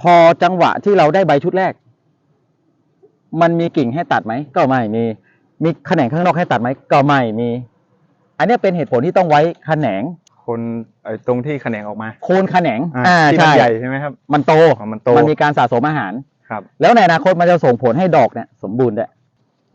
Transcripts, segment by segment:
พอจังหวะที่เราได้ใบชุดแรก มันมีกิ่งให้ตัดไหม ก็ไม่มี มีแขนงข้างนอกให้ตัดไหม ก็ไม่มี อันเนี้ยเป็นเหตุผลที่ต้องไว้แขนงคนไอ้ตรงที่แขนงออกมา โคนแขนงอ่าอ่าที่มันใช่ใหญ่ใช่ไหมครับ มันโตอ๋อมันโต มันมีการสะสมอาหารครับ แล้วในอนาคตมันจะส่งผลให้ดอกเนี่ยสมบูรณ์ด้วย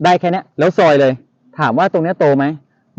ได้แค่เนี้ยแล้วซอยเลย ถามว่าตรงเนี้ยโตไหม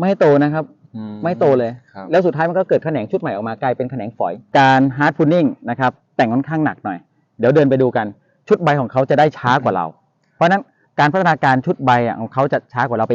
ไม่โตนะครับอืไม่โตเลยครับแล้วสุดท้ายมันก็เกิดแขนงชุดใหม่ออกมากลายเป็นแขนงฝอย การฮาร์ดพุนนิ่งนะครับ แต่งค่อนข้างหนักหน่อย เดี๋ยวเดินไปดูกัน ชุดใบของเขาจะได้ช้ากว่าเรา เพราะฉะนั้นการพัฒนาการชุดใบอะของเขาจะช้ากว่าเราไป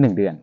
หนึ่งเดือน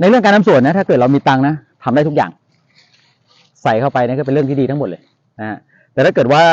ในเรื่องการทำสวนนะถ้าเกิดเรามีตังค์นะทำได้ทุกอย่าง ใส่เข้าไปนะก็เป็นเรื่องที่ดีทั้งหมดเลยนะฮะแต่ถ้าเกิดว่า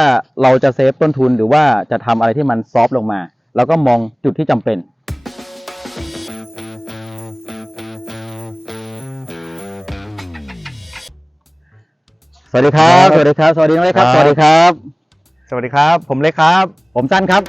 เราจะเซฟต้นทุนหรือว่าจะทำอะไรที่มันซอฟต์ลงมาเราก็มองจุดที่จำเป็นสวัสดีครับ สวัสดีครับ สวัสดีน้องเล็กครับ สวัสดีครับ สวัสดีครับ ผมเล็กครับ ผมสั้นครับ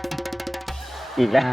อีกแล้ว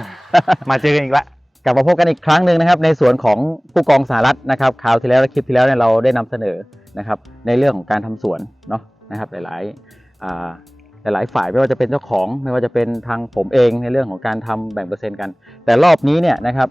มาเจอกันอีกละกลับมาพบกันอีกครั้งหนึ่งนะครับ ในส่วนของผู้กองสหรัฐนะครับคราวที่แล้วและคลิปที่แล้วเนี่ยเราได้นำเสนอนะครับ ในเรื่องของการทำสวนเนาะนะครับ หลายๆอ่าหลายๆฝ่ายไม่ว่าจะเป็นเจ้าของ ไม่ว่าจะเป็นทางผมเองในเรื่องของการทำแบ่งเปอร์เซ็นต์กัน แต่รอบนี้เนี่ยนะครับ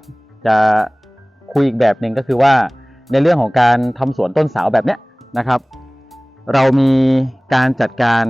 จะคุยอีกแบบหนึ่งก็คือว่าในเรื่องของการทำสวนต้นสาวแบบเนี้ยนะครับ เรามีการจัดการ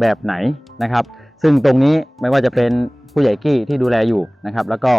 แบบไหนนะครับ ซึ่งตรงนี้ไม่ว่าจะเป็นผู้ใหญ่กี้ที่ดูแลอยู่นะครับ แล้วก็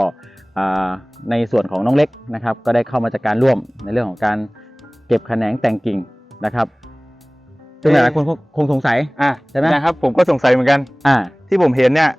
อ่าในส่วนของน้องเล็กนะครับ ก็ได้เข้ามาจัดการร่วมในเรื่องของการเก็บแขนงแต่งกิ่งนะครับซึ่งหลายๆคนคงคงสงสัยอะใช่ไหมนะครับ ผมก็สงสัยเหมือนกันอ่าที่ผมเห็นเนี่ย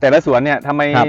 แต่ละสวนเนี่ยทำไมครับ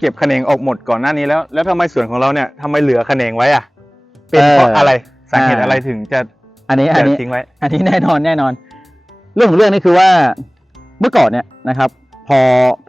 เก็บแขนงออกหมดก่อนหน้านี้แล้ว แล้วทำไมสวนของเราเนี่ยทำไมเหลือแขนงไว้อะ เป็นเพราะอะไรสาเหตุอะไรถึงจะอันนี้อันจะนี้ทิ้งไว้ อันนี้แน่นอนแน่นอน เรื่องของเรื่องนี่คือว่า เมื่อก่อนเนี่ยนะครับพอ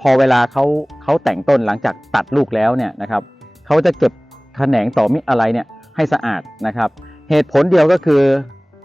พอเวลาเขาเขาแต่งต้นหลังจากตัดลูกแล้วเนี่ยนะครับเขาจะเก็บแขนงต่อมิอะไรเนี่ยให้สะอาดนะครับ เหตุผลเดียวก็คือ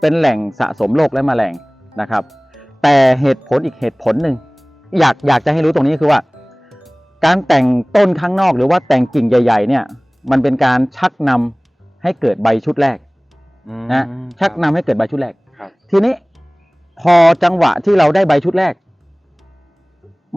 เป็นแหล่งสะสมโรคและแมลงนะครับ แต่เหตุผลอีกเหตุผลหนึ่งอยากอยากจะให้รู้ตรงนี้คือว่า การแต่งต้นข้างนอกหรือว่าแต่งกิ่งใหญ่ ๆ เนี่ย มันเป็นการชักนำให้เกิดใบชุดแรกนะชักนำให้เกิดใบชุดแรกครับทีนี้พอจังหวะที่เราได้ใบชุดแรก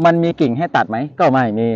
มันมีกิ่งให้ตัดไหมก็ไม่มี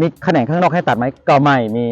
มีแขนงข้างนอกให้ตัดไหมก็ไม่มี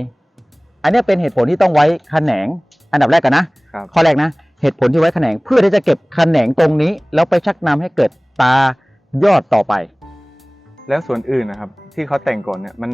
อันเนี้ยเป็นเหตุผลที่ต้องไว้แขนงอันดับแรกกันนะ ครับ ข้อแรกนะ เหตุผลที่ไว้แขนงเพื่อที่จะเก็บแขนงตรงนี้ แล้วไปชักนำให้เกิดตายอดต่อไป แล้วสวนอื่นนะครับ ที่เขาแต่งก่อนเนี่ยมัน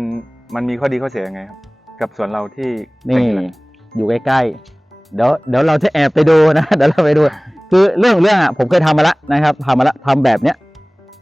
มันมีข้อดีข้อเสียยังไงครับ กับสวนเราที่แต่นี่งทีหลังอยู่ใกล้ๆเดี๋ยวเดี๋ยวเราจะแอบไปดูนะ เดี๋ยวเราไปดู คือเรื่องของเรื่องอะผมเคยทำมาละนะครับทำมาละทำแบบเนี้ย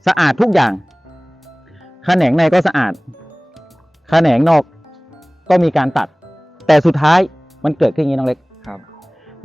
สะอาดทุกอย่าง แขนงในก็สะอาดแขนงนอกก็มีการตัด แต่สุดท้ายมันเกิดขึ้นอย่างนี้น้องเล็ก ครับ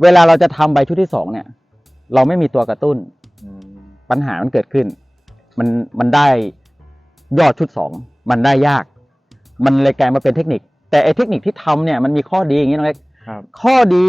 เวลาเราจะทำใบชุดที่สองเนี่ย เราไม่มีตัวกระตุ้นอืมปัญหามันเกิดขึ้น มันมันได้ยอดชุดสองมันได้ยาก มันเลยกลายมาเป็นเทคนิค แต่ไอเทคนิคที่ทำเนี่ยมันมีข้อดีอย่างนี้น้องเล็กครับข้อดี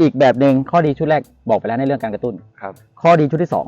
อีกแบบหนึ่งข้อดีชุดแรกบอกไปแล้วในเรื่องการกระตุ้นครับ ข้อดีชุดที่สอง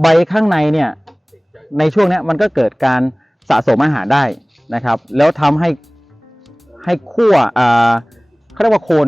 ใบข้างในเนี่ย ในช่วงเนี้ยมันก็เกิดการ สะสมอาหารได้นะครับ แล้วทำให้ให้ขั้วอ่าเขาเรียกว่าโคน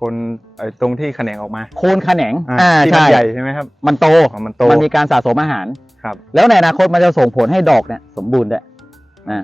คนไอ้ตรงที่แขนงออกมา โคนแขนงอ่าอ่าที่มันใช่ใหญ่ใช่ไหมครับ มันโตอ๋อมันโต มันมีการสะสมอาหารครับ แล้วในอนาคตมันจะส่งผลให้ดอกเนี่ยสมบูรณ์ด้วยอ่า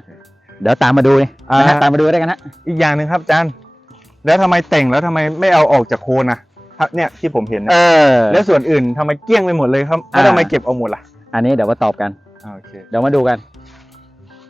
เดี๋ยวตามมาดูเลยนะฮะอ่าตามมาดูได้กันนะอีกอย่างหนึ่งครับอาจารย์ แล้วทำไมแต่งแล้วทำไมไม่เอาออกจากโคนนะถ้าเนี่ยที่ผมเห็นนะเออแล้วส่วนอื่นทำไมเกลี้ยงไปหมดเลยครับแล้วอ่าทำไมเก็บเอาหมดล่ะ อันนี้เดี๋ยวมาตอบกันอ่าโอเคเดี๋ยวมาดูกัน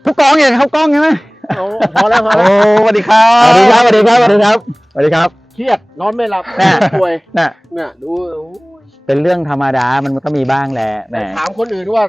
ทุกกองอย่างเขากล้องใช่ไหมโอ้พอแล้วพอโอ้แล้วสวัสดีครับสวัสดีครับสวัสดีครับสวัสดีครับสวัสดีครับ เครียดนอนไม่หลับแน่ป่วยน่ะเนี่ยดูโอ้ยเป็นเรื่องธรรมดามันก็มีบ้างแหละแหมถามคนอื่นว่า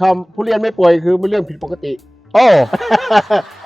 ทำผู้เรียนไม่ป่วยคือมันเรื่องผิดปกติโอ้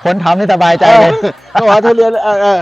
คนทำนี่สบายใจเลยเขาบอกว่าทุเรียนเออเออ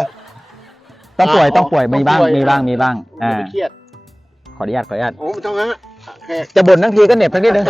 ต้องป่วยอ่าต้องป่วยมีบ้างต้องป่วยมีบ้างมีบ้างอย่าอ่าไปเครียดขออนุญาตขออนุญาตโอ้ไม่ต้องฮะแค่ จะบ่นทั้งทีก็เหน็บทั้งนิดนึง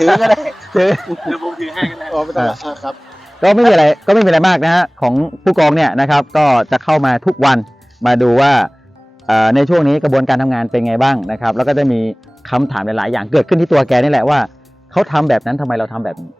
ถือก็ได้ถือ เดี๋ยวผมถือให้กันนะอ๋อไม่ต้องอ่าครับ ก็ไม่มีอะไรก็ไม่มีอะไรมากนะฮะของผู้กองเนี่ยนะครับก็จะเข้ามาทุกวันมาดูว่าเอ่อในช่วงนี้กระบวนการทำงานเป็นไงบ้างนะครับ แล้วก็จะมีคำถามหลาย ๆ อย่างเกิดขึ้นที่ตัวแกนี่แหละว่าเขาทำแบบนั้นทำไมเราทำแบบนี้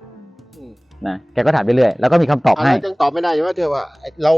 อืม นะแกก็ถามไปเรื่อยแล้วก็มีคำตอบอันให้ นั้นยังตอบไม่ได้ว่าเธอว่าไอ้เรา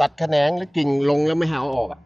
ตัดแขนงแล้วกิ่งลงแล้วไม่หาเอาออกอะ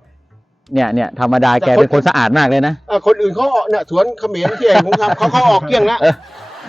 เนี่ยเนี่ยธรรมดาแต่แกคนเป็นคนสะอาดมากเลยนะ อะคนอื่นเขาออกเนี่ยสวนเขมรที่ไอ้ผมทำเขาเขาออกเกลี้ยงแล้วเออ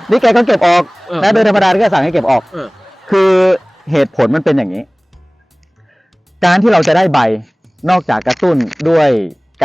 นี่แกก็เก็บออกเออนะโดยธรรมดาที่แกสั่งให้เก็บออก เออ คือเหตุผลมันเป็นอย่างนี้ การที่เราจะได้ใบนอกจากกระตุ้นด้วย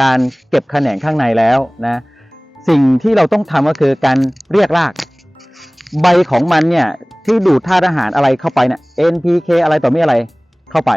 การเก็บแขนงข้างในแล้วนะ สิ่งที่เราต้องทำก็คือการเรียกราก ใบของมันเนี่ยที่ดูดธาตุอาหารอะไรเข้าไปเนี่ย NPK อะไรต่อมีอะไรเข้าไป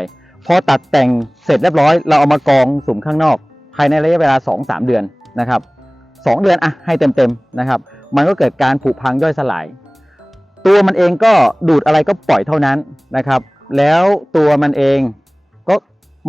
พอตัดแต่งเสร็จเรียบร้อย เราเอามากองสุมข้างนอก ภายในระยะเวลา 2-3 เดือนนะครับ2เดือนอะให้เต็มๆนะครับ มันก็เกิดการผุพังย่อยสลาย ตัวมันเองก็ดูดอะไรก็ปล่อยเท่านั้นนะครับ แล้วตัวมันเองก็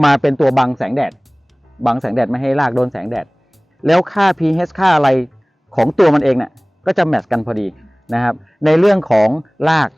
มาเป็นตัวบังแสงแดด บังแสงแดดไม่ให้รากโดนแสงแดด แล้วค่า pH ค่าอะไรของตัวมันเองเนี่ยก็จะแมทช์กันพอดีนะครับ ในเรื่องของราก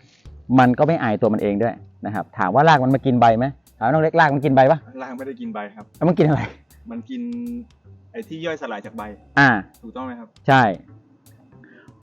มันก็ไม่อายตัวมันเองด้วยนะครับ ถามว่ารากมันมากินใบไหม ถามน้องเล็กรากมันกินใบปะล่างไม่ได้กินใบครับ แล้วมันกินอะไร มันกินไอ้ที่ย่อยสลายจากใบ อ่า ถูกต้องไหมครับ ใช่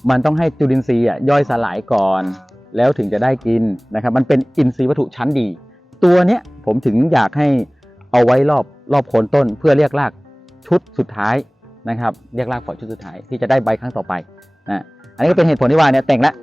มันต้องให้จุลินทรีย์อะย่อยสลายก่อน แล้วถึงจะได้กินนะครับ มันเป็นอินทรีย์วัตถุชั้นดี ตัวเนี้ยผมถึงอยากให้เอาไว้รอบรอบโคนต้น เพื่อเรียกรากชุดสุดท้ายนะครับ เรียกรากฝอยชุดสุดท้ายที่จะได้ใบครั้งต่อไปนะ อันนี้ก็เป็นเหตุผลที่ว่าเนี่ยแต่งแล้ว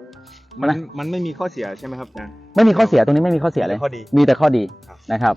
มันนะ มันไม่มีข้อเสียใช่ไหมครับอาจารย์ ไม่มีข้อเสียตรงนี้ไม่มีข้อเสียเลย ข้อดี มีแต่ข้อดีครับ นะครับ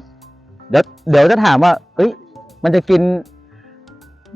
เดี๋ยวเดี๋ยวจะถามว่า เอ้ย มันจะกิน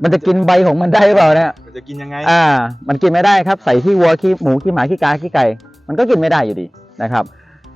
มันจะกินใบของมันได้หรือเปล่าเนี่ย มันจะกินยังไง อ่า มันกินไม่ได้ครับ ใส่ขี้วัวขี้หมูขี้หมาขี้กาขี้ไก่ มันก็กินไม่ได้อยู่ดีนะครับ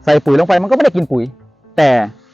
ใส่ปุ๋ยลงไปมันก็ไม่ได้กินปุ๋ย แต่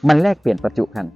มันแลกเปลี่ยนประจุกัน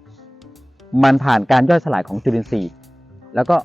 มันผ่านการย่อยสลายของจุลินทรีย์ แล้วก็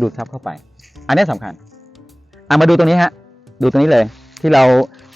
ดูดซับเข้าไป อันนี้สำคัญอะมาดูตรงนี้ฮะ ดูตรงนี้เลย ที่เรา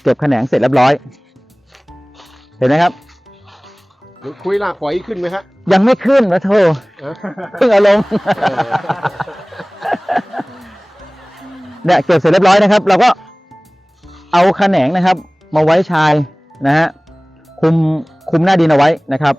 เก็บแขนงเสร็จเรียบร้อย เห็นไหมครับหรือคุยลากฝอยขึ้นไหมฮะยังไม่ขึ้นนะโทเออเพิ่งเอาลงเนี่ยเก็บเสร็จเรียบร้อยนะครับ เราก็เอาแขนงนะครับ มาไว้ชายนะฮะคุมคุมหน้าดินเอาไว้นะครับ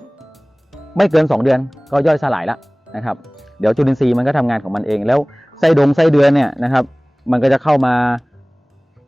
ไม่เกิน 2 เดือนก็ย่อยสลายแล้วนะครับ เดี๋ยวจุลินทรีย์มันก็ทำงานของมันเองแล้วไส้ดงไส้เดือนเนี่ยนะครับ มันก็จะเข้ามา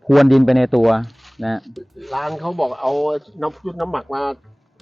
พรวนดินไปในตัวนะร้านเขาบอกเอาน้ำชุดน้ำหมักมา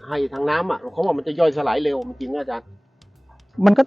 ให้ทางน้ำอะเขาบอกมันจะย่อยสลายเร็วมันจริงไหมอาจารย์มันก็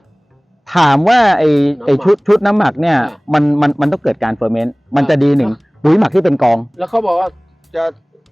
ถามว่าไอ้ไอ้น้ำหมักชุดชุดน้ำหมักเนี่ยอ่ามันมันมันต้องเกิดการเฟอร์เมนต์มันจะอ่าดีหนึ่งปุ๋ยหมักที่เป็นกอง แล้วเขาบอกว่าจะ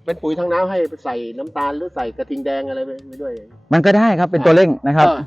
เป็นปุ๋ยทางน้ำให้ไปใส่น้ำตาลหรือใส่กระทิงแดงอะไรไปไปด้วย มันก็ได้ครับเป็นตัวเร่งนะครับเออ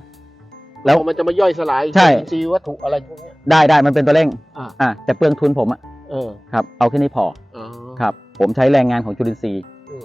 แล้แล้ววมันจะมาย่อยสลายใช่อินทรีย์วัตถุอะไรพวกเนี้ยได้ได้มันเป็นตัวเร่งอ่าอะแต่เปลืองทุนผมอะ เออครับ เอาแค่นี้พออ๋อครับ ผมใช้แรงงานของจุลินทรีย์ อืม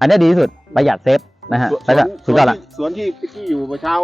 อันนี้ดีที่สุดประหยัดเซฟนะฮะสวนแล้วก็สสุดวนยอดละที่สวนที่ที่อยู่เมื่อเช้า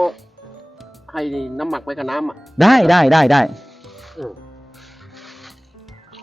ให้น้ำหมักไปกับน้ำอะ ได้ได้ได้ได้ เออ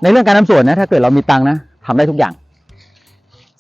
ในเรื่องการนำส่วนนะถ้าเกิดเรามีตังค์นะทำได้ทุกอย่าง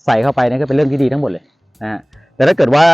ใส่เข้าไปนี่ก็เป็นเรื่องที่ดีทั้งหมดเลยนะฮะแต่ถ้าเกิดว่า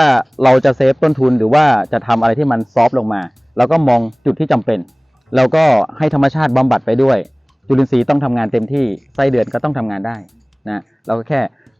เราจะเซฟต้นทุนหรือว่าจะทำอะไรที่มันซอฟต์ลงมา เราก็มองจุดที่จำเป็น เราก็ให้ธรรมชาติบำบัดไปด้วย จุลินทรีย์ต้องทำงานเต็มที่ไส้เดือนก็ต้องทำงานได้นะเราก็แค่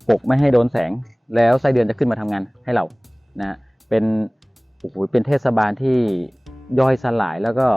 ปกไม่ให้โดนแสง แล้วไส้เดือนจะขึ้นมาทำงานให้เรานะฮะเป็นโอ้โหเป็นเทศบาลที่ย่อยสลายแล้วก็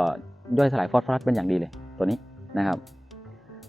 ย่อยสลายฟอสฟอรัสเป็นอย่างดีเลยตัวนี้นะครับ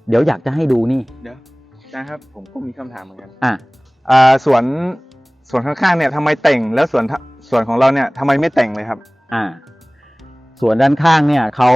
เดี๋ยวอยากจะให้ดูนี่เดี๋ยวอาจารย์ครับผมก็มีคำถามเหมือนกันอะอ่าสวนสวนข้างๆเนี่ยทำไมแต่งแล้วสวนทสวนของเราเนี่ยทำไมไม่แต่งเลยครับ อ่า สวนด้านข้างเนี่ยเขา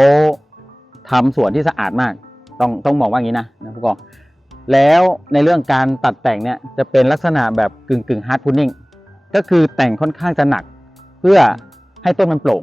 ทำสวนที่สะอาดมาก ต้องต้องมองว่างี้นะนะผู้กองแล้วในเรื่องการตัดแต่งเนี่ยจะเป็นลักษณะแบบกึ่งกึ่งฮาร์ดพุดดิ้งก็คือแต่งค่อนข้างจะหนัก เพื่อให้ต้นมันโปร่ง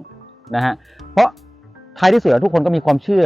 นะฮะเพราะท้ายที่สุดแล้วทุกคนก็มีความเชื่อ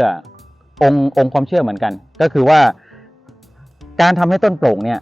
องค์องค์ความเชื่อเหมือนกัน ก็คือว่า การทำให้ต้นโปร่งเนี่ย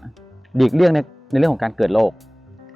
หลีกเลี่ยงในในเรื่องของการเกิดโรค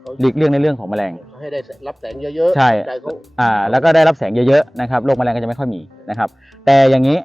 เขาหลีกเลี่ยงในเรื่องของแมลง ให้ได้รับแสงเยอะๆใช่ ใจเขาอ่าแล้วก็ได้รับแสงเยอะๆนะครับโรคแมลงก็จะไม่ค่อยมีนะครับ แต่อย่างนี้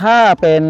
ถ้าเป็น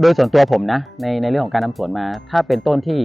โดยส่วนตัวผมนะในในเรื่องของการนำสวนมา ถ้าเป็นต้นที่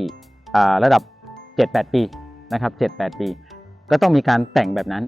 อ่าระดับ 7-8 ปีนะครับ7-8 ปี ก็ต้องมีการแต่งแบบนั้น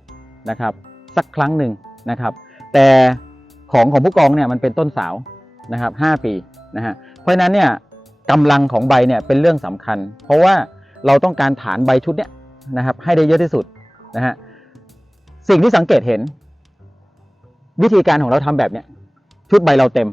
นะครับ สักครั้งหนึ่งนะครับ แต่ของของผู้กองเนี่ยมันเป็นต้นสาวนะครับ5ปีนะฮะเพราะฉะนั้นเนี่ยกำลังของใบเนี่ยเป็นเรื่องสำคัญ เพราะว่าเราต้องการฐานใบชุดเนี้ย นะครับ ให้ได้เยอะที่สุดนะฮะสิ่งที่สังเกตเห็น วิธีการของเราทำแบบเนี้ยชุดใบเราเต็ม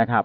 นะครับ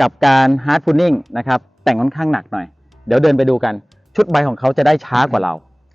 กับการฮาร์ดพุดดิ้งนะครับ แต่งค่อนข้างหนักหน่อย เดี๋ยวเดินไปดูกันชุดใบของเขาจะได้ช้ากว่าเรา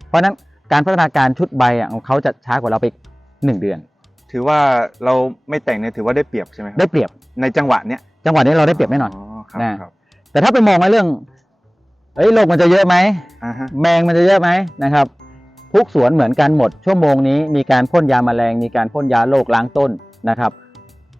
เพราะฉะนั้นการพัฒนาการชุดใบอะของเขาจะช้ากว่าเราไปหนึ่งเดือน ถือว่าเราไม่แต่งเนี่ยถือว่าได้เปรียบใช่ไหมครับได้เปรียบในจังหวะเนี้ยจังหวะนี้เราได้เปรียบแน่นอนครับนะครับแต่ถ้าไปมองในเรื่อง เอ้ยโรคมันจะเยอะไหมอ่าฮะแมงมันจะเยอะไหมนะครับ ทุกสวนเหมือนกันหมด ชั่วโมงนี้มีการพ่นยาแมลง มีการพ่นยาโรคล้างต้นนะครับ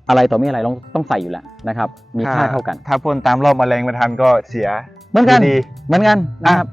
อะไรต่อมีอะไรต้องต้องใส่อยู่แล้วนะครับ มีค่าเท่ากัน ถ้าพ่นตามรอบแมลงไม่ทันก็เสียเหมือนกันดีเหมือนกันนะครับ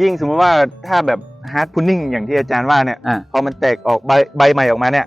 ยิ่งสมมติว่าถ้าแบบฮาร์ดพุนนิ่งอย่างที่อาจารย์ว่าเนี่ยอ่าพอมันแตกออกใบใบใหม่ออกมาเนี่ย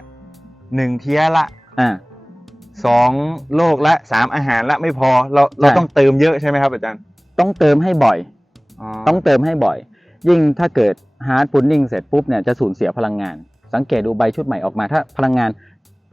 หนึ่งเทียละอ่าสองโลกละสามอาหารละไม่พอเราเราใช่ต้องเติมเยอะใช่ไหมครับอาจารย์ ต้องเติมให้บ่อยอ๋อ ต้องเติมให้บ่อย ยิ่งถ้าเกิดฮาร์ดพุดดิ้งเสร็จปุ๊บเนี่ยจะสูญเสียพลังงาน สังเกตดูใบชุดใหม่ออกมาถ้าพลังงาน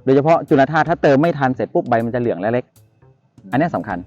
โดยเฉพาะจุลธาตุถ้าเติมไม่ทันเสร็จปุ๊บใบมันจะเหลืองและเล็ก อันนี้สำคัญ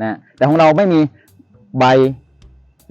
นะแต่ของเราไม่มีใบ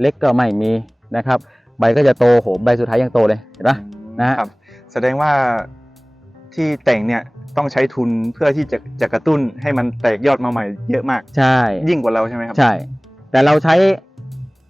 เล็กก็ไม่มีนะครับ ใบก็จะโตโหใบสุดท้ายยังโตเลยเห็นปะนะฮะครับ แสดงว่าที่แต่งเนี่ยต้องใช้ทุนเพื่อที่จะจะกระตุ้นให้มันแตกยอดมาใหม่เยอะมาก ใช่ ยิ่งกว่าเราใช่ไหมครับ ใช่ แต่เราใช้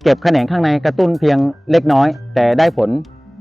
เก็บแขนงข้างในกระตุ้นเพียงเล็กน้อย แต่ได้ผล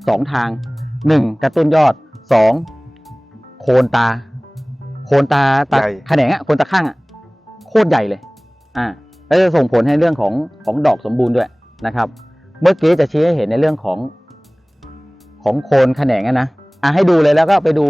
สองทางหนึ่งกระตุ้นยอดสองโคนตา โคนตาตาใหญ่ แขนงอะโคนตาข้างอะโคตรใหญ่เลย อ่าแล้วจะส่งผลให้เรื่องของของดอกสมบูรณ์ด้วยนะครับ เมื่อกี้จะชี้ให้เห็นในเรื่องของของโคนแขนงอะนะอะให้ดูเลยแล้วก็ไปดู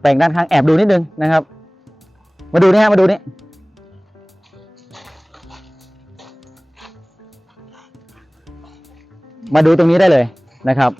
แปลงด้านข้างแอบดูนิดนึงนะครับ มาดูนี่ฮะมาดูนี่ มาดูตรงนี้ได้เลยนะครับ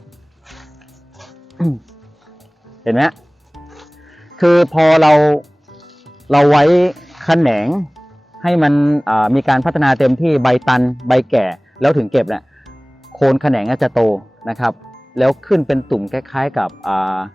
เห็นไหมคือพอเราเราไว้ขแขนงให้มันมีการพัฒนาเต็มที่ใบตันใบแก่แล้วถึงเก็บเนี่ยโคนแขนงก็จะโตนะครับ แล้วขึ้นเป็นตุ่มคล้ายๆ กับ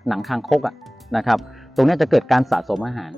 หนังคางคกอะนะครับ ตรงนี้จะเกิดการสะสมอาหาร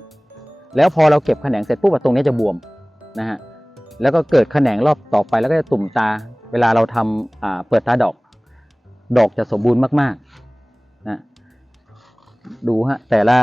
แล้วพอเราเก็บแขนงเสร็จปุ๊บตรงนี้จะบวมนะฮะแล้วก็เกิดแขนงรอบต่อไปแล้วก็จะตุ่มตา เวลาเราทำเปิดตาดอก ดอกจะสมบูรณ์มากๆนะดูฮะแต่ละ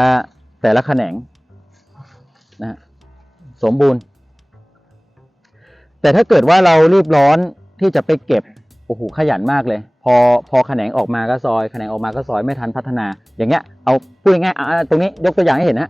แต่ละแขนงนะสมบูรณ์ แต่ถ้าเกิดว่าเรารีบร้อนที่จะไปเก็บโอ้โหขยันมากเลย พอพอแขนงออกมาก็ซอยแขนงออกมาก็ซอยไม่ทันพัฒนา อย่างเงี้ยเอาพูดง่ายๆตรงนี้ยกตัวอย่างให้เห็นนะ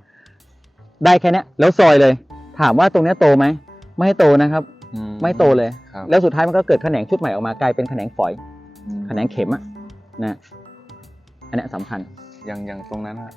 ได้แค่นี้แล้วซอยเลย ถามว่าตรงนี้โตไหมไม่ให้โตนะครับ ไม่โตเลยครับแล้วสุดท้ายมันก็เกิดแขนงชุดใหม่ออกมากลายเป็นแขนงฝอยอืมแขนงเข็มอะนะอันเนี้ยสำคัญ อย่างอย่างตรงนั้นอะ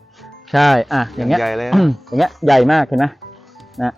ใช่อะอย่างเงี้ยใหญ่เลยอย่างเงี้ยใหญ่มากเห็นไหมนะ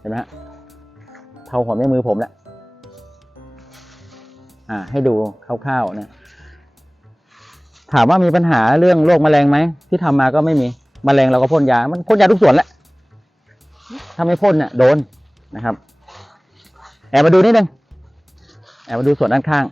เห็นไหมฮะเท่าหัวแม่มือผมแหละอ่า ให้ดูคร่าวๆนะถามว่ามีปัญหาเรื่องโรคแมลงไหมที่ทำมาก็ไม่มีแมลงเราก็พ่นยา มันพ่นยาทุกส่วนแหละ ถ้าไม่พ่นเนี่ยโดนนะครับ แอบมาดูนิดนึง แอบมาดูส่วนด้านข้าง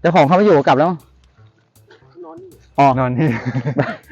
เจ้าของเขาไม่อยู่กลับแล้วมั้งนอนนี่อ๋อนอนนี่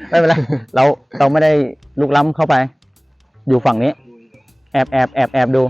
ไม่เป็นไร เราเราไม่ได้ลุกล้ำเข้าไป อยู่ฝั่งนี้ แอบแอบแอบแอบดู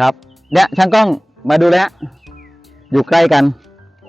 ครับเนี่ยช่างกล้องมาดูเลยฮะอยู่ใกล้กัน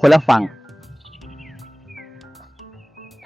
คนละฝั่ง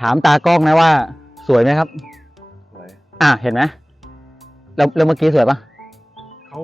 ถามตากล้องนะว่า สวยไหมครับอะเห็นไหมแล้วแล้วเมื่อกี้สวยปะเขา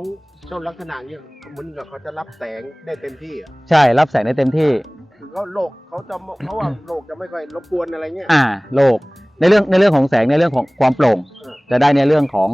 ชอบลักษณะเนี้ยเหมือนกับเขาจะรับแสงได้เต็มที่อะใช่ รับแสงได้เต็มที่ คือเขาโลกเขาจะเขาว่าโลกจะไม่ค่อยรบกวนอะไรเงี้ย อ่า โลก ในเรื่องในเรื่องของแสงในเรื่องของความโปร่ง เออ จะได้ในเรื่องของ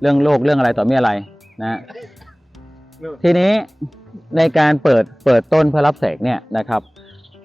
เรื่องโลกเรื่องอะไรต่อมีอะไรนะฮะเออทีนี้ในการเปิดเปิดต้นเพื่อรับแสงเนี่ยนะครับ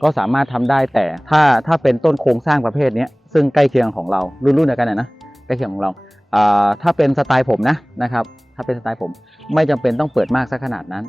ก็สามารถทำได้แต่ถ้าถ้าเป็นต้นโครงสร้างประเภทเนี้ยซึ่งใกล้เคียงของเรารุ่นรุ่นเดียวกันนะนะใกล้เคียงของเราอ่าถ้าเป็นสไตล์ผมนะนะครับถ้าเป็นสไตล์ผมไม่จำเป็นต้องเปิดมากสักขนาดนั้น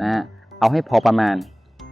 นะฮะเอาให้พอประมาณ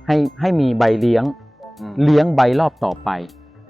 ให้ให้มีใบเลี้ยงอืมเลี้ยงใบรอบต่อไป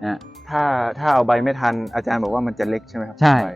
นะฮะถ้าถ้าเอาใบไม่ทันอาจารย์บอกว่ามันจะเล็กใช่ไหมครับใช่ใบ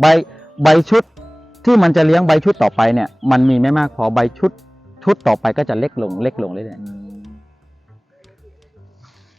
ใบใบชุดที่มันจะเลี้ยงใบชุดต่อไปเนี่ยมันมีไม่มากพอใบชุดชุดต่อไปก็จะเล็กลงเล็กลงเรื่อยอืมๆ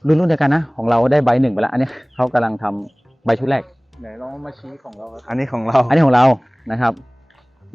รุ่นรุ่นเดียวกันนะ ของเราได้ใบหนึ่งไปแล้ว อันนี้เขากำลังทำใบชุดแรก ไหนลองมาชี้ของเราครับอันนี้ของเราอันนี้ของเรานะครับ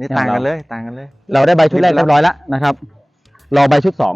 นี่ของต่างกันเราเลย ต่างกันเลย เราได้ใบชุดแรกเรียบร้อยแล้วนะครับ รอใบชุดสอง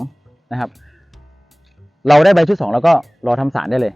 นะครับ เราได้ใบชุดสองแล้วก็รอทำสารได้เลย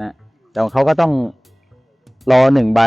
นะแต่ของเขาก็ต้องรอหนึ่งใบ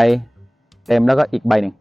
เต็มแล้วก็อีกใบหนึ่ง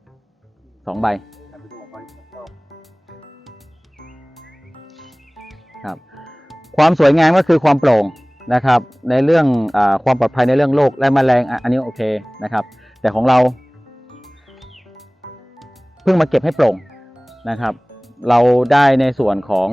สองใบครับความสวยงามก็คือความโปร่ง นะครับ ในเรื่องอความปลอดภัยในเรื่องโรคและแมลงอันนี้โอเคนะครับ แต่ของเรา เพิ่งมาเก็บให้โปร่งนะครับ เราได้ในส่วนของ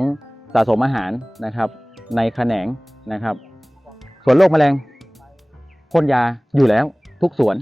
สะสมอาหารนะครับ ในแขนงนะครับ ส่วนโรคแมลงพ่นยาอยู่แล้วทุกสวน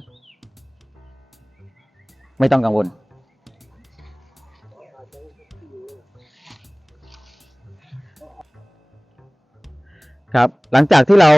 ไม่ต้องกังวล ครับ หลังจากที่เรา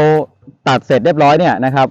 ตัดเสร็จเรียบร้อยเนี่ยนะครับ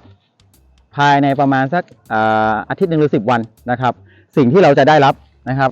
ภายในประมาณสักอาอาทิตย์หนึ่งหรือสิบวันนะครับ สิ่งที่เราจะได้รับนะครับ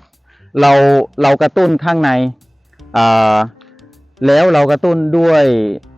เราเรากระตุ้นข้างในแล้วเรากระตุ้นด้วย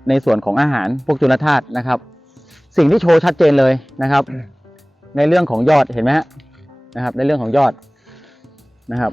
ในส่วนของอาหารพวกจุลธาตุนะครับ สิ่งที่โชว์ชัดเจนเลยนะครับ ในเรื่องของยอดเห็นไหมนะครับ ในเรื่องของยอดนะครับ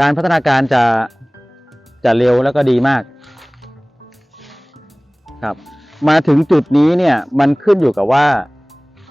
การพัฒนาการจะจะเร็วแล้วก็ดีมาก ครับ มาถึงจุดนี้เนี่ยมันขึ้นอยู่กับว่า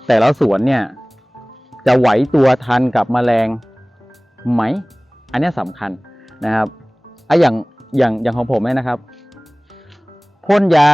แต่ละสวนเนี่ย จะไหวตัวทันกับแมลงไหม อันนี้ยสำคัญนะครับไอะอย่างอย่างอย่างของผมเนี่ยนะครับพ่นยา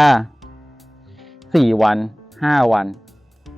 สี่วันห้าวัน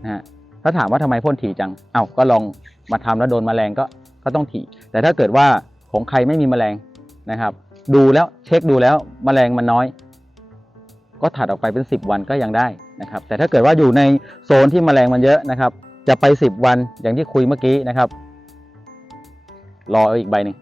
นะฮะถ้าถามว่าทำไมพ่นถี่จัง เอ้าก็ลองมาทำแล้วโดนแมลงก็ก็ต้องถี่ แต่ถ้าเกิดว่าของใครไม่มีแมลงนะครับ ดูแล้วเช็คดูแล้วแมลงมันน้อย ก็ถัดออกไปเป็น 10 วันก็ยังได้นะครับ แต่ถ้าเกิดว่าอยู่ในโซนที่แมลงมันเยอะนะครับ จะไป 10 วันอย่างที่คุยเมื่อกี้นะครับ รอเอาอีกใบหนึ่ง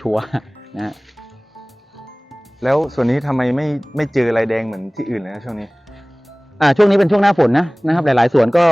ชัวร์นะฮะแล้วส่วนนี้ทำไมไม่ไม่เจอลายแดงเหมือนที่อื่นเลยนะช่วงนี้ อ่าช่วงนี้เป็นช่วงหน้าฝนนะนะครับ หลาย ๆ สวนก็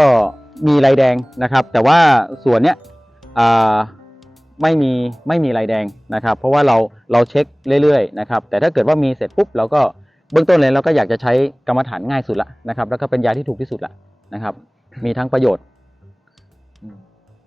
มีลายแดงนะครับ แต่ว่าสวนเนี้ยอ่าไม่มีไม่มีลายแดงนะครับ เพราะว่าเราเราเช็คเรื่อย ๆ นะครับ แต่ถ้าเกิดว่ามีเสร็จปุ๊บเราก็ เบื้องต้นเลยเราก็อยากจะใช้กรรมฐานง่ายสุดละนะครับ แล้วก็เป็นยาที่ถูกที่สุดละนะครับ มีทั้งประโยชน์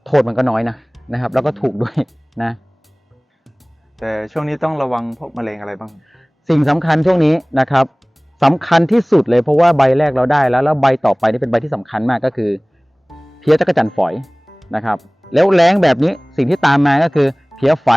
โทษมันก็น้อยนะนะครับ แล้วก็ถูกด้วยนะ แต่ช่วงนี้ต้องระวังพวกแมลงอะไรบ้าง สิ่งสำคัญช่วงนี้นะครับสำคัญที่สุดเลยเพราะว่าใบแรกเราได้แล้วแล้วใบต่อไปนี่เป็นใบที่สำคัญมากก็คือ เพี้ยจักรจันทร์ฝอยนะครับ แล้วแรงแบบนี้สิ่งที่ตามมาก็คือเพี้ยไฟ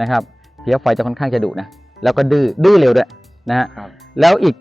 นะครับ เพี้ยไฟจะค่อนข้างจะดุนะแล้วก็ดื้อดื้อเร็วด้วย นะฮะครับ แล้วอีก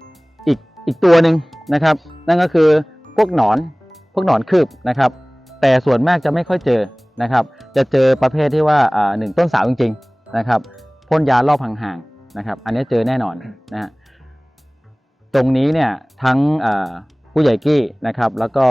อีกอีกตัวหนึ่งนะครับ นั่นก็คือพวกหนอนพวกหนอนคืบนะครับ แต่ส่วนมากจะไม่ค่อยเจอนะครับ จะเจอประเภทที่ว่าอ่าหนึ่งต้นสาวจริงๆนะครับพ่นยารอบห่างๆนะครับ อันนี้เจอแน่นอนนะฮะตรงนี้เนี่ยทั้งอ่าผู้ใหญ่กี้นะครับ แล้วก็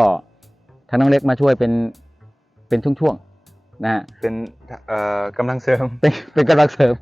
ทั้งน้องเล็กมาช่วยเป็นเป็นช่วงๆนะฮะเป็นเอ่อกำลังเสริม เป็นเป็นกำลังเสริม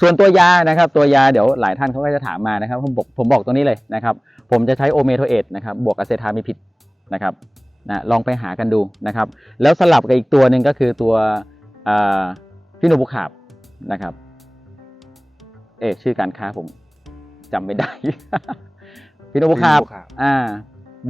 ส่วนตัวยานะครับ ตัวยาเดี๋ยวหลายท่านเขาก็จะถามมานะครับ ผมบอกผมบอกตรงนี้เลยนะครับ ผมจะใช้โอเมโทเอทนะครับ บวกอะเซทามิพิดนะครับนะลองไปหากันดูนะครับ แล้วสลับกับอีกตัวหนึ่งก็คือตัวอ่าฟิโนบุคาบนะครับ เอ๊ะชื่อการค้าผมจำไม่ได้ฟิโนบุคาบ Phenobucab อ่า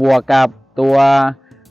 บวกกับตัว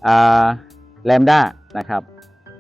อ่าแลมด้านะครับ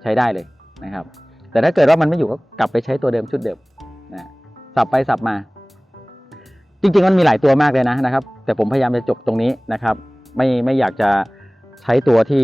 ใช้ได้เลยนะครับ แต่ถ้าเกิดว่ามันไม่อยู่ก็กลับไปใช้ตัวเดิมชุดเดิมนะ สับไปสับมา จริงๆมันมีหลายตัวมากเลยนะนะครับ แต่ผมพยายามจะจบตรงนี้นะครับ ไม่ไม่อยากจะใช้ตัวที่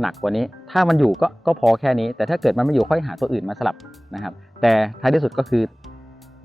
หนักกว่านี้ ถ้ามันอยู่ก็ก็พอแค่นี้ แต่ถ้าเกิดมันไม่อยู่ค่อยหาตัวอื่นมาสลับนะครับ แต่ท้ายที่สุดก็คือ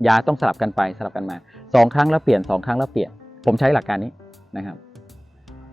ยาต้องสลับกันไปสลับกันมาสองครั้งแล้วเปลี่ยนสองครั้งแล้วเปลี่ยน ผมใช้หลักการนี้นะครับ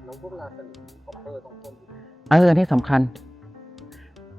น้องพวกลาสนิมคอปเปอร์ต้องพ่นเออที่สำคัญ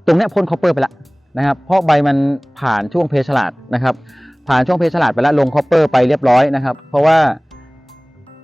ตรงเนี้ยพ่นคอปเปอร์ไปแล้วนะครับ เพราะใบมันผ่านช่วงเพฉลาดนะครับ ผ่านช่วงเพชรฉลาดไปแล้วลงคอปเปอร์ไปเรียบร้อยนะครับ เพราะว่า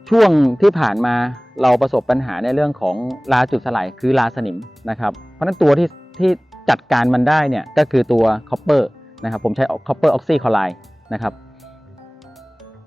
ช่วงที่ผ่านมาเราประสบปัญหาในเรื่องของลาจุดสลายคือลาสนิมนะครับ เพราะนั้นตัวที่ที่จัดการมันได้เนี่ยก็คือตัวคอปเปอร์นะครับผมใช้คอปเปอร์ออกซิคลอไรด์นะครับ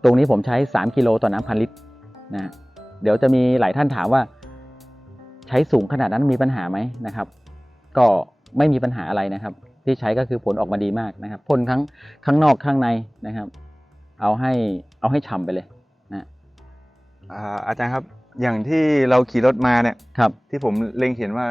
ตรงนี้ผมใช้ 3 กิโลต่อน้ำพันลิตรนะเดี๋ยวจะมีหลายท่านถามว่า ใช้สูงขนาดนั้นมีปัญหาไหมนะครับ ก็ไม่มีปัญหาอะไรนะครับ ที่ใช้ก็คือผลออกมาดีมากนะครับพ่นทั้งข้างนอกข้างในนะครับ เอาให้เอาให้ฉ่ำไปเลยนะอ่าอาจารย์ครับอย่างที่เราขี่รถมาเนี่ยครับที่ผมเล็งเห็นว่า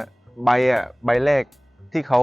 ใบอะใบแรกที่เขา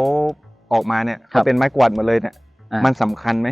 ออกมาเนี่ยครัเขาบเป็นไม้กวาดหมดเลยเนี่ยอะมันสำคัญไหม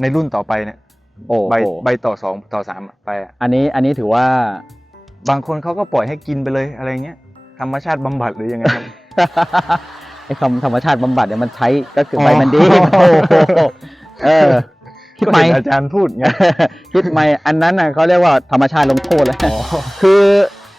ในรุ่นต่อไปเนี่ยโอ้ใบโหใบต่อสองต่อสามอะไปอะอันนี้อันนี้ถือว่า บางคนเขาก็ปล่อยให้กินไปเลยอะไรเงี้ยธรรมชาติบำบัดหรือยังไงครับไอ้ คำธรรมชาติบำบัดเนี่ยมันใช้ก็คืออ๋อใบมันดีโอ้โหเออ คิดก็ใหม่เห็นอาจารย์พูดไง คิดใหม่อันนั้นน่ะเขาเรียกว่าธรรมชาติลงโทษแล้ว อ๋อ คือ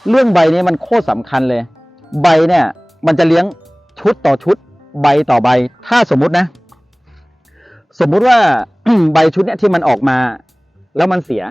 เรื่องใบนี้มันโคตรสำคัญเลย ใบเนี่ยมันจะเลี้ยงชุดต่อชุด ใบต่อใบ ถ้าสมมุตินะ สมมุติว่า ใบชุดเนี้ยที่มันออกมา แล้วมันเสีย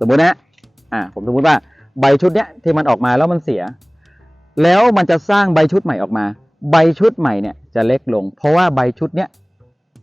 สมมุตินะอ่าผมสมมุติว่าใบชุดเนี้ยที่มันออกมาแล้วมันเสีย แล้วมันจะสร้างใบชุดใหม่ออกมา ใบชุดใหม่เนี่ยจะเล็กลง เพราะว่าใบชุดเนี้ย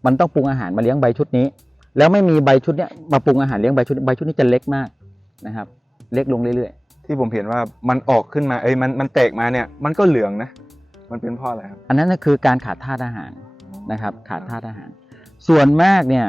มันต้องปรุงอาหารมาเลี้ยงใบชุดนี้ แล้วไม่มีใบชุดเนี้ยมาปรุงอาหารเลี้ยงใบชุดใบชุดนี้จะเล็กมากนะครับ เล็กลงเรื่อยๆที่ผมเห็นว่ามันออกขึ้นมาเอ้ยมันมันแตกมาเนี่ยมันก็เหลืองนะ มันเป็นเพราะอะไรครับอันนั้นก็คือการขาดธาตุอาหารนะครับ ขาดธาตุอาหาร ส่วนมากเนี่ย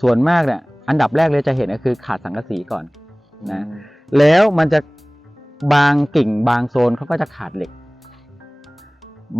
ส่วนมากเนี่ยอันดับแรกเลยจะเห็นก็คือขาดสังกะสีก่อน นะ แล้วมันจะบางกิ่งบางโซนเขาก็จะขาดเหล็ก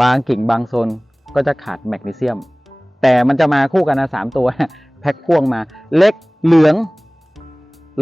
บางกิ่งบางโซนก็จะขาดแมกนีเซียม แต่มันจะมาคู่กันนะสามตัว แพ็คพ่วงมา เล็กเหลือง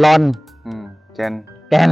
ลอนอืมแกนแกน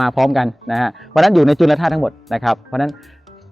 มาพร้อมกันนะฮะเพราะฉะนั้นอยู่ในจุลธาตุทั้งหมดนะครับเพราะฉะนั้น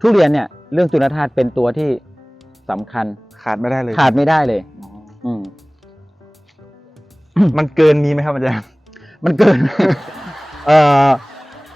ทุเรียนเนี่ยเรื่องจุลธาตุเป็นตัวที่สำคัญขาดไม่ได้เลย ขาดไม่ได้เลยอ๋ออืมมันเกินมีไหมครับอาจารย์มันเกิน เอ่อ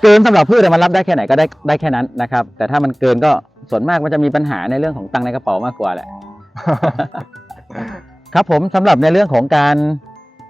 เกินสำหรับพืชเนี่ยมันรับได้แค่ไหนก็ได้ได้แค่นั้นนะครับ แต่ถ้ามันเกินก็ส่วนมากมันจะมีปัญหาในเรื่องของตังค์ในกระเป๋ามากกว่าแหละ ครับผมสำหรับในเรื่องของการ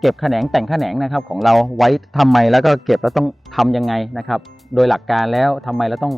เก็บแขนงแต่งแขนงนะครับ ของเราไว้ทำไมแล้วก็เก็บแล้วต้องทำยังไงนะครับ โดยหลักการแล้วทำไมเราต้อง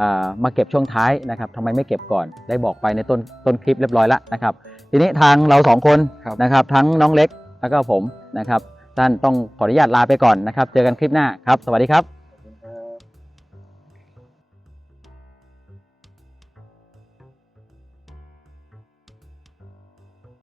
อามาเก็บช่วงท้ายนะครับทำไมไม่เก็บก่อนได้บอกไปในต้นต้นคลิปเรียบร้อยแล้วนะครับ ทีนี้ทางเราสองคนครับนะครับ ทั้งน้องเล็กแล้วก็ผมนะครับท่านต้องขออนุญาตลาไปก่อนนะครับ เจอกันคลิปหน้าครับ สวัสดีครับ